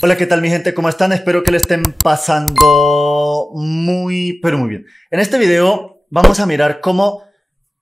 Hola, ¿qué tal mi gente? ¿Cómo están? Espero que le estén pasando muy, pero muy bien. En este video vamos a mirar cómo,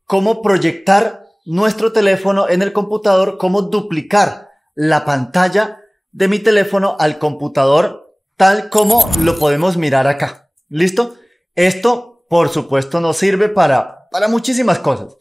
cómo proyectar nuestro teléfono en el computador, cómo duplicar la pantalla de mi teléfono al computador tal como lo podemos mirar acá. ¿Listo? Esto, por supuesto, nos sirve para, para muchísimas cosas.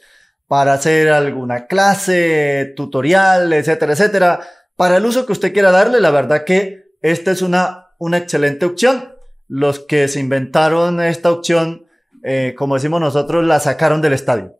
Para hacer alguna clase, tutorial, etcétera, etcétera. Para el uso que usted quiera darle, la verdad que esta es una, una excelente opción. Los que se inventaron esta opción, eh, como decimos nosotros, la sacaron del estadio.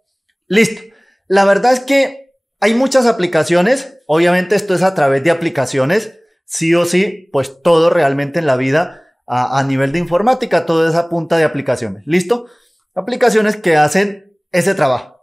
Listo. La verdad es que hay muchas aplicaciones. Obviamente esto es a través de aplicaciones. Sí o sí, pues todo realmente en la vida a, a nivel de informática, todo es a punta de aplicaciones. ¿Listo? Aplicaciones que hacen ese trabajo.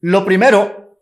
Lo primero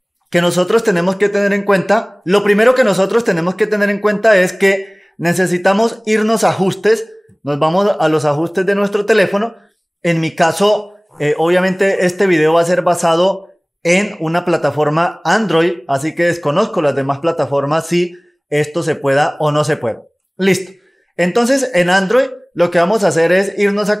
que nosotros tenemos que tener en cuenta, lo primero que nosotros tenemos que tener en cuenta es que necesitamos irnos a ajustes, nos vamos a los ajustes de nuestro teléfono. En mi caso, eh, obviamente este video va a ser basado en una plataforma Android, así que desconozco las demás plataformas si esto se pueda o no se pueda. Listo. Entonces, en Android lo que vamos a hacer es irnos a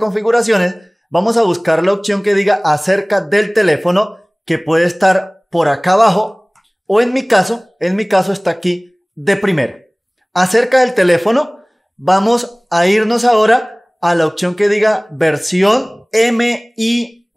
configuraciones, vamos a buscar la opción que diga acerca del teléfono, que puede estar por acá abajo, o en mi caso, en mi caso está aquí de primero acerca del teléfono, vamos a irnos ahora a la opción que diga versión MIUI.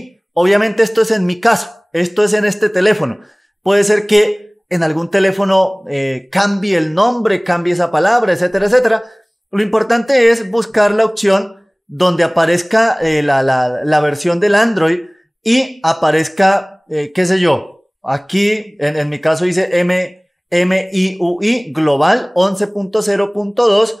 Obviamente esto es en mi caso, esto es en este teléfono. Puede ser que en algún teléfono eh, cambie el nombre, cambie esa palabra, etcétera, etcétera. Lo importante es buscar la opción donde aparezca eh, la, la, la, versión del Android y aparezca, eh, qué sé yo, aquí en, en mi caso dice M MIUI Global 11.0.2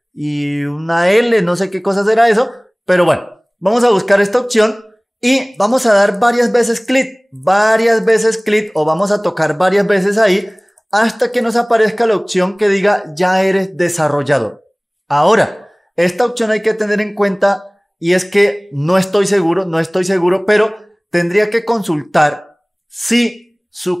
y una L, no sé qué cosa será eso, pero bueno, vamos a buscar esta opción y vamos a dar varias veces clic, varias veces clic o vamos a tocar varias veces ahí hasta que nos aparezca la opción que diga ya eres desarrollador. Ahora, esta opción hay que tener en cuenta y es que no estoy seguro, no estoy seguro, pero tendría que consultar si su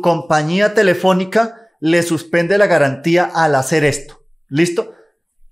compañía telefónica le suspende la garantía al hacer esto. ¿Listo?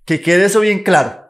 Que quede eso bien claro.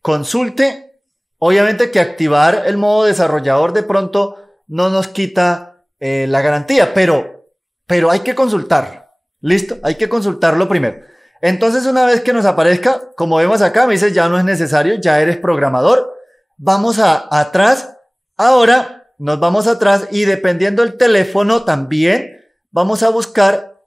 Consulte. Obviamente que activar el modo desarrollador de pronto no nos quita eh, la garantía, pero, pero hay que consultar. ¿Listo? Hay que consultarlo primero. Entonces, una vez que nos aparezca, como vemos acá, me dice ya no es necesario, ya eres programador. Vamos a atrás. Ahora nos vamos atrás y dependiendo del teléfono también vamos a buscar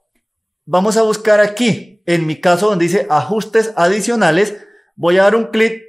Vamos a buscar aquí, en mi caso donde dice ajustes adicionales, voy a dar un clic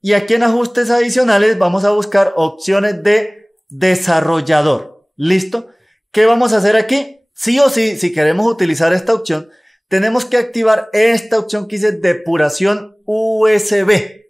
y aquí en ajustes adicionales vamos a buscar opciones de desarrollador. ¿Listo? ¿Qué vamos a hacer aquí? Sí o sí, si queremos utilizar esta opción, tenemos que activar esta opción que dice depuración USB.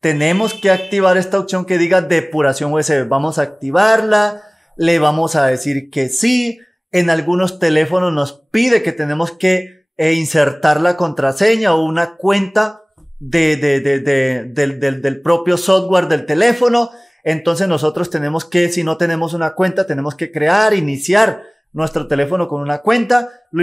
Tenemos que activar esta opción que diga depuración USB. Vamos a activarla, le vamos a decir que sí, en algunos teléfonos nos pide que tenemos que eh, insertar la contraseña o una cuenta de, de, de, del, del, del propio software del teléfono. Entonces nosotros tenemos que, si no tenemos una cuenta, tenemos que crear, iniciar nuestro teléfono con una cuenta. Lo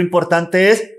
importante es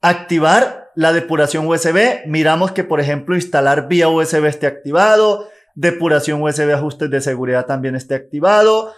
activar la depuración USB. Miramos que, por ejemplo, instalar vía USB esté activado. Depuración USB ajustes de seguridad también esté activado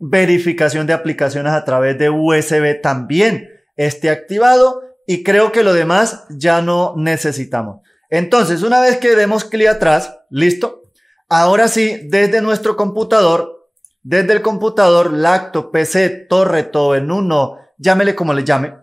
verificación de aplicaciones a través de USB también esté activado y creo que lo demás ya no necesitamos. Entonces, una vez que demos clic atrás, listo. Ahora sí, desde nuestro computador, desde el computador, lacto, PC, torre, todo en uno, llámele como le llame.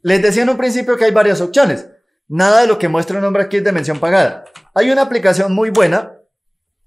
Les decía en un principio que hay varias opciones. Nada de lo que muestra el nombre aquí es de mención pagada. Hay una aplicación muy buena,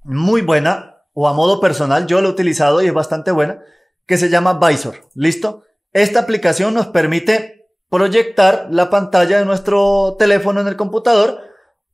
muy buena, o a modo personal, yo lo he utilizado y es bastante buena, que se llama Visor. ¿Listo? Esta aplicación nos permite proyectar la pantalla de nuestro teléfono en el computador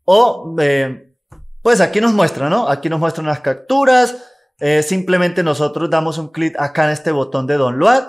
o, eh, pues aquí nos muestra, ¿no? Aquí nos muestra unas capturas. Eh, simplemente nosotros damos un clic acá en este botón de download.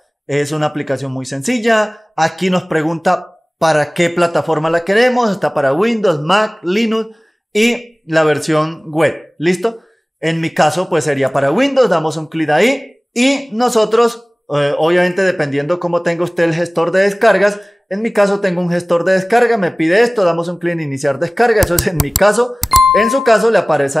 Es una aplicación muy sencilla. Aquí nos pregunta para qué plataforma la queremos. Está para Windows, Mac, Linux y la versión web. ¿Listo? En mi caso, pues sería para Windows, damos un clic ahí y nosotros Eh, obviamente dependiendo cómo tenga usted el gestor de descargas. En mi caso tengo un gestor de descarga, me pide esto, damos un clic en iniciar descarga. Eso es en mi caso. En su caso le, aparece,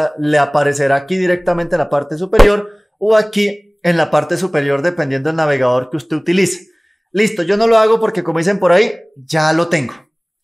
le aparecerá aquí directamente en la parte superior o aquí en la parte superior dependiendo del navegador que usted utilice. Listo, yo no lo hago porque como dicen por ahí, ya lo tengo.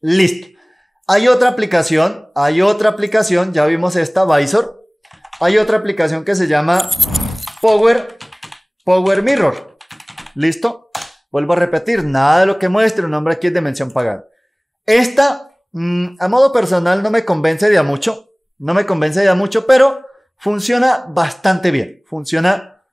Listo. Hay otra aplicación, hay otra aplicación, ya vimos esta, Visor. Hay otra aplicación que se llama Power, Power Mirror. ¿Listo? Vuelvo a repetir, nada de lo que muestre un nombre aquí es de pagada. Esta, mm, a modo personal, no me convence de a mucho. No me convence de a mucho, pero funciona bastante bien. Funciona,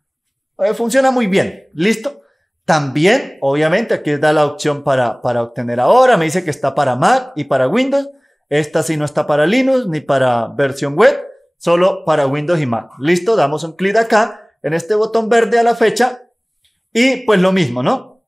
eh, funciona muy bien. ¿Listo? También, obviamente, aquí da la opción para, para obtener ahora. Me dice que está para Mac y para Windows. Esta sí no está para Linux ni para versión web, solo para Windows y Mac. Listo, damos un clic acá en este botón verde a la fecha y pues lo mismo, ¿no?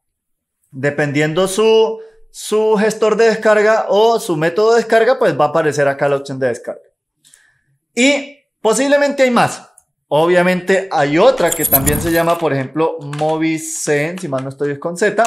Dependiendo su, su gestor de descarga o su método de descarga, pues va a aparecer acá la opción de descarga. Y posiblemente hay más. Obviamente hay otra que también se llama, por ejemplo, Movicen, si mal no estoy es con Z.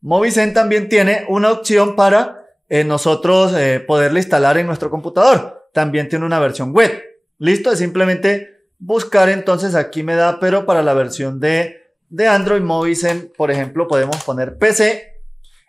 Movicen también tiene una opción para eh, nosotros eh, poderla instalar en nuestro computador. También tiene una versión web. Listo, es simplemente buscar entonces aquí me da, pero para la versión de, de Android Movicen, por ejemplo, podemos poner PC.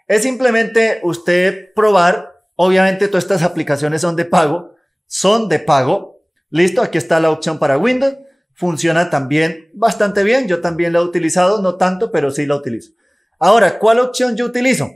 Es simplemente usted probar, obviamente todas estas aplicaciones son de pago, son de pago, Listo, aquí está la opción para Windows. Funciona también bastante bien. Yo también la he utilizado, no tanto, pero sí la utilizo. Ahora, ¿cuál opción yo utilizo?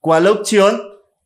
¿Cuál opción?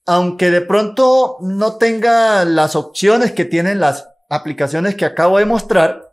Aunque de pronto no tenga las opciones que tienen las aplicaciones que acabo de mostrar,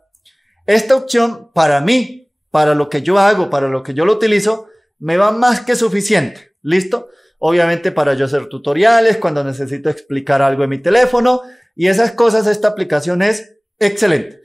esta opción para mí, para lo que yo hago, para lo que yo lo utilizo, me va más que suficiente. ¿Listo? Obviamente para yo hacer tutoriales, cuando necesito explicar algo en mi teléfono, y esas cosas, esta aplicación es excelente.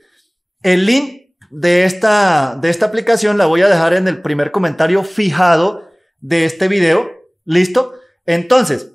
El link de esta, de esta aplicación la voy a dejar en el primer comentario fijado de este video. ¿Listo? Entonces,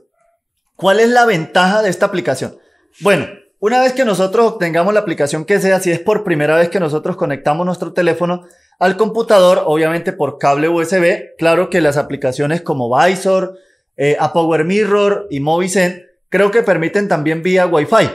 ¿cuál es la ventaja de esta aplicación? Bueno, una vez que nosotros obtengamos la aplicación que sea, si es por primera vez que nosotros conectamos nuestro teléfono al computador, obviamente por cable USB, claro que las aplicaciones como Visor, eh, Mirror y Movicen creo que permiten también vía Wi-Fi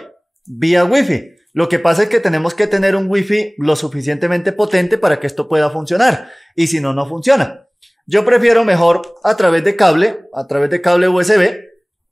vía Wi-Fi. Lo que pasa es que tenemos que tener un Wi-Fi lo suficientemente potente para que esto pueda funcionar. Y si no, no funciona. Yo prefiero mejor a través de cable, a través de cable USB.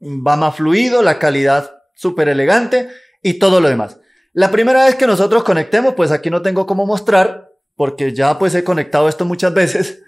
Va más fluido, la calidad súper elegante y todo lo demás. La primera vez que nosotros conectemos, pues aquí no tengo cómo mostrar, porque ya pues he conectado esto muchas veces.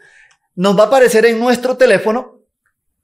Nos va a aparecer en nuestro teléfono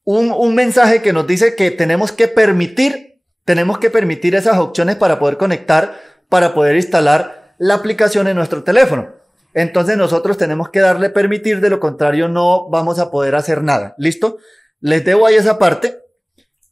un, un mensaje que nos dice que tenemos que permitir tenemos que permitir esas opciones para poder conectar, para poder instalar la aplicación en nuestro teléfono. Entonces nosotros tenemos que darle permitir, de lo contrario no vamos a poder hacer nada. ¿Listo? Les debo ahí esa parte,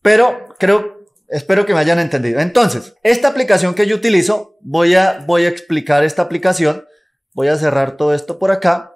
pero creo, espero que me hayan entendido. Entonces, esta aplicación que yo utilizo, voy a, voy a explicar esta aplicación. Voy a cerrar todo esto por acá.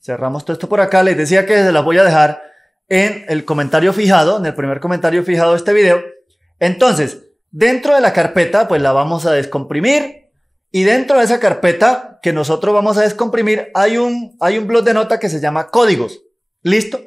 Cerramos todo esto por acá. Les decía que se las voy a dejar en el comentario fijado, en el primer comentario fijado de este video entonces, dentro de la carpeta, pues la vamos a descomprimir. Y dentro de esa carpeta que nosotros vamos a descomprimir, hay un, hay un blog de nota que se llama códigos. ¿Listo?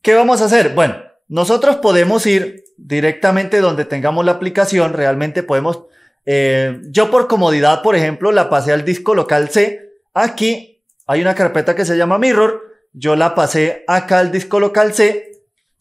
¿Qué vamos a hacer? Bueno, nosotros podemos ir directamente donde tengamos la aplicación. Realmente podemos, eh, yo por comodidad, por ejemplo, la pasé al disco local C. Aquí hay una carpeta que se llama Mirror. Yo la pasé acá al disco local C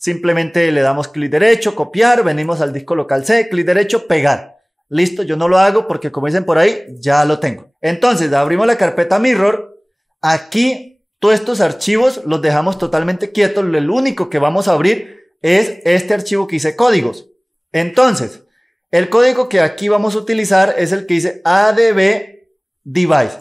Simplemente le damos clic derecho, copiar, venimos al disco local C, clic derecho, pegar. Listo, yo no lo hago porque como dicen por ahí, ya lo tengo. Entonces, abrimos la carpeta Mirror. Aquí, todos estos archivos los dejamos totalmente quietos. Lo único que vamos a abrir es este archivo que dice códigos. Entonces, el código que aquí vamos a utilizar es el que dice ADB device.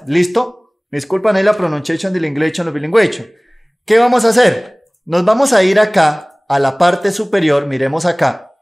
¿Listo? Disculpan ahí la pronunciación del inglés en bilingüe. ¿Qué vamos a hacer? Nos vamos a ir acá a la parte superior, miremos acá.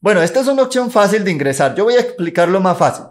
Bueno, esta es una opción fácil de ingresar. Yo voy a explicarlo más fácil.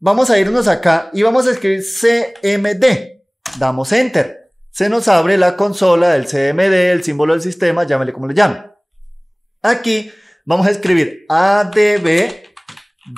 Vamos a irnos acá y vamos a escribir CMD. Damos Enter. Se nos abre la consola del CMD, el símbolo del sistema, llámele como le llame. Aquí vamos a escribir ADB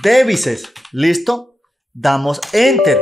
Devices. ¿Listo? Damos Enter.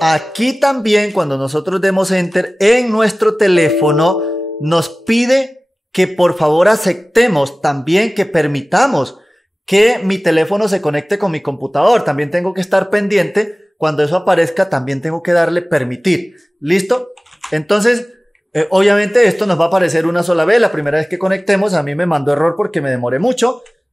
Aquí también cuando nosotros demos Enter en nuestro teléfono nos pide que por favor aceptemos también que permitamos que mi teléfono se conecte con mi computador. También tengo que estar pendiente. Cuando eso aparezca, también tengo que darle permitir. ¿Listo? Entonces, eh, obviamente esto nos va a aparecer una sola vez. La primera vez que conectemos, a mí me mandó error porque me demoré mucho.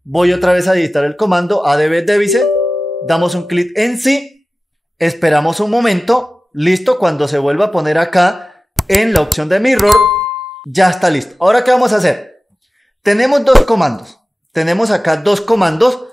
Voy otra vez a editar el comando adb device. Damos un clic en sí. Esperamos un momento. Listo. Cuando se vuelva a poner acá en la opción de mirror, ya está listo. Ahora, ¿qué vamos a hacer? Tenemos dos comandos. Tenemos acá dos comandos.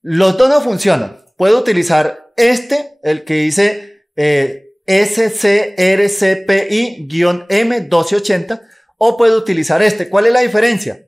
Los dos no funcionan. Puedo utilizar este, el que dice eh, SCRCPI-M1280, o puedo utilizar este. ¿Cuál es la diferencia?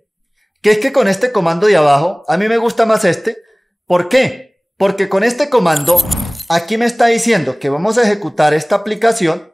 Que es que con este comando de abajo, a mí me gusta más este. ¿Por qué? Porque con este comando, aquí me está diciendo que vamos a ejecutar esta aplicación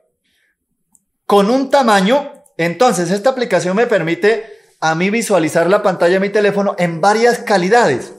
con un tamaño. Entonces, esta aplicación me permite a mí visualizar la pantalla de mi teléfono en varias calidades.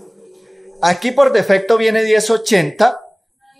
Aquí por defecto viene 1080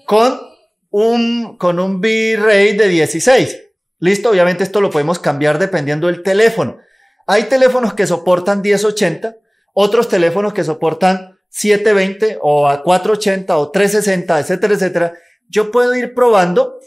con un, con un bitrate de 16. Listo, obviamente esto lo podemos cambiar dependiendo del teléfono. Hay teléfonos que soportan 1080, otros teléfonos que soportan 720 o a 480 o 360, etcétera, etcétera. Yo puedo ir probando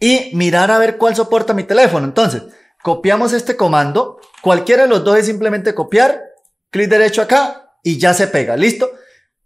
y mirar a ver cuál soporta mi teléfono. Entonces, copiamos este comando. Cualquiera de los dos es simplemente copiar, clic derecho acá y ya se pega. ¿Listo?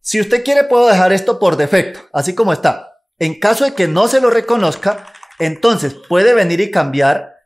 Si usted quiere, puedo dejar esto por defecto, así como está. En caso de que no se lo reconozca, entonces puede venir y cambiar.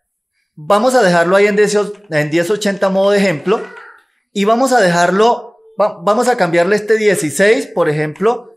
Vamos a dejarlo ahí en, 1080 modo de ejemplo. Y vamos a dejarlo, vamos a cambiarle este 16, por ejemplo,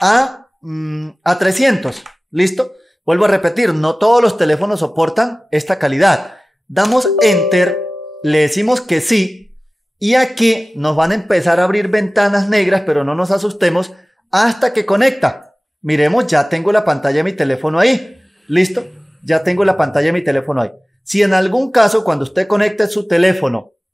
a, mm, a 300. ¿Listo? Vuelvo a repetir, no todos los teléfonos soportan esta calidad. Damos enter, le decimos que sí, y aquí nos van a empezar a abrir ventanas negras, pero no nos asustemos, hasta que conecta. Miremos, ya tengo la pantalla de mi teléfono ahí. ¿Listo? Ya tengo la pantalla de mi teléfono ahí. Si en algún caso, cuando usted conecte su teléfono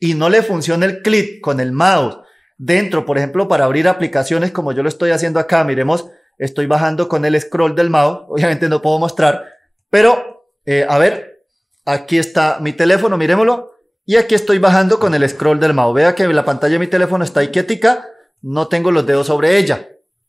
y no le funciona el clic con el mouse dentro, por ejemplo, para abrir aplicaciones como yo lo estoy haciendo acá, miremos, estoy bajando con el scroll del mouse, obviamente no puedo mostrar, pero eh, a ver, aquí está mi teléfono, miremoslo, y aquí estoy bajando con el scroll del mouse. Vea que la pantalla de mi teléfono está ahí quietica, no tengo los dedos sobre ella.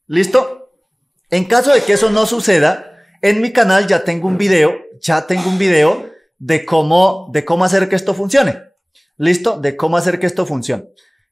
¿Listo? En caso de que eso no suceda, en mi canal ya tengo un video, ya tengo un video de cómo, de cómo hacer que esto funcione. ¿Listo? De cómo hacer que esto funcione.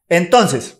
Entonces,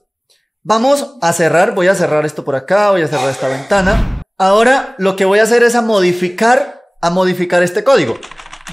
vamos a cerrar, voy a cerrar esto por acá, voy a cerrar esta ventana. Ahora lo que voy a hacer es a modificar, a modificar este código.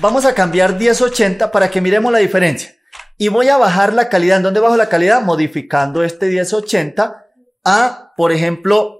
Vamos a cambiar 1080 para que miremos la diferencia. Y voy a bajar la calidad. ¿En dónde bajo la calidad? Modificando este 1080 a, por ejemplo,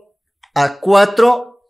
a 4,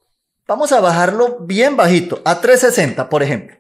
vamos a bajarlo bien bajito, a 360, por ejemplo.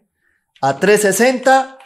A 360,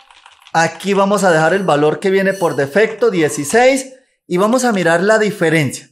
aquí vamos a dejar el valor que viene por defecto, 16, y vamos a mirar la diferencia.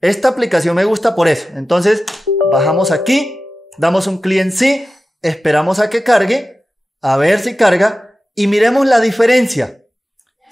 Esta aplicación me gusta por eso. Entonces, bajamos aquí, damos un clic en sí, esperamos a que cargue, a ver si carga, y miremos la diferencia.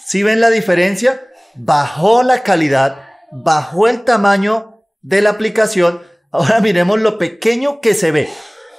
Si ven la diferencia, bajó la calidad, bajó el tamaño de la aplicación, Ahora miremos lo pequeño que se ve.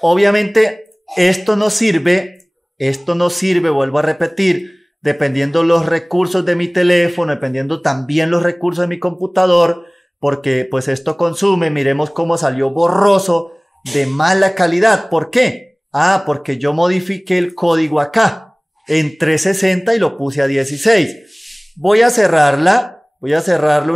Obviamente, esto no sirve, esto no sirve, vuelvo a repetir, dependiendo los recursos de mi teléfono, dependiendo también los recursos de mi computador, porque pues esto consume, miremos cómo salió borroso, de mala calidad. ¿Por qué? Ah, porque yo modifiqué el código acá en 360 y lo puse a 16. Voy a cerrarla, voy a cerrarlo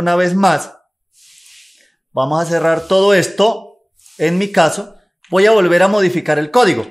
una vez más Vamos a cerrar todo esto. En mi caso, voy a volver a modificar el código.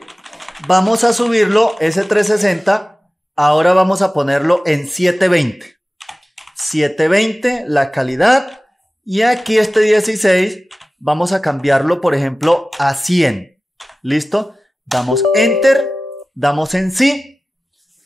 Vamos a subirlo, S360. Ahora vamos a ponerlo en 720. 720, la calidad. Y aquí este 16, vamos a cambiarlo, por ejemplo, a 100. ¿Listo? Damos Enter, damos en sí.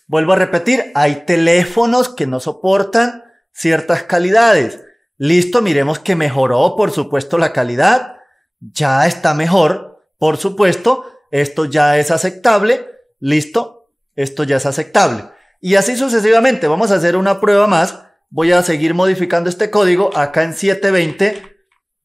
Vuelvo a repetir, hay teléfonos que no soportan ciertas calidades. Listo, miremos que mejoró, por supuesto, la calidad. Ya está mejor, por supuesto. Esto ya es aceptable. Listo, esto ya es aceptable. Y así sucesivamente. Vamos a hacer una prueba más. Voy a seguir modificando este código. Acá en 720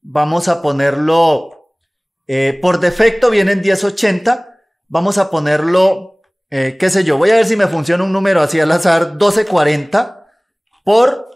vamos a ponerlo, eh, por defecto viene en 1080. Vamos a ponerlo eh, qué sé yo, voy a ver si me funciona un número así al azar, 1240 por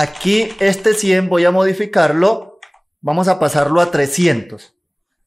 aquí este 100 voy a modificarlo, vamos a pasarlo a 300.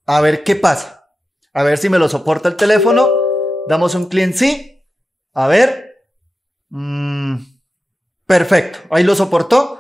A ver qué pasa. A ver si me lo soporta el teléfono. Damos un clic sí. A ver. Mm, perfecto. Ahí lo soportó.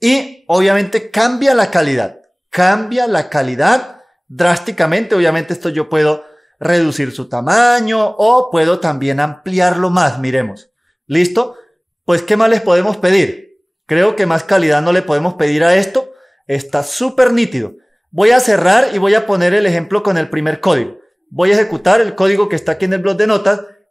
Y obviamente cambia la calidad. Cambia la calidad drásticamente. Obviamente esto yo puedo reducir su tamaño o puedo también ampliarlo más. Miremos. ¿Listo? Pues ¿qué más les podemos pedir? Creo que más calidad no le podemos pedir a esto. Está súper nítido. Voy a cerrar y voy a poner el ejemplo con el primer código. Voy a ejecutar el código que está aquí en el blog de notas,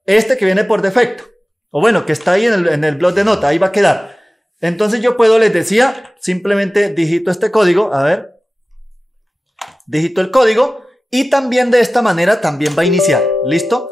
este que viene por defecto. O bueno, que está ahí en el, blog de notas, ahí va a quedar. Entonces yo puedo, les decía, simplemente digito este código, a ver, digito el código y también de esta manera también va a iniciar. ¿Listo?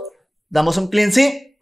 Damos un clic en sí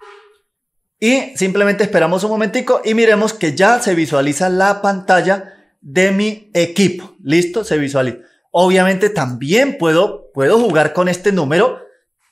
y simplemente esperamos un momentico y miremos que ya se visualiza la pantalla de mi equipo. ¿Listo? Se visualiza. Obviamente también puedo, puedo jugar con este número,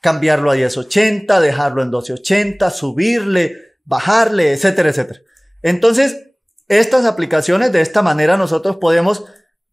cambiarlo a 1080, dejarlo en 1280, subirle, bajarle, etcétera, etcétera. Entonces, estas aplicaciones de esta manera nosotros podemos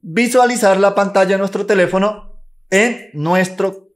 visualizar la pantalla de nuestro teléfono en nuestro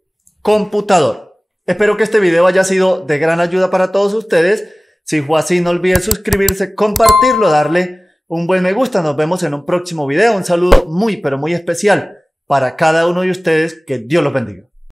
computador. Espero que este video haya sido de gran ayuda para todos ustedes. Si fue así, no olviden suscribirse, compartirlo, darle un buen me gusta. Nos vemos en un próximo video. Un saludo muy, pero muy especial para cada uno de ustedes. Que Dios los bendiga.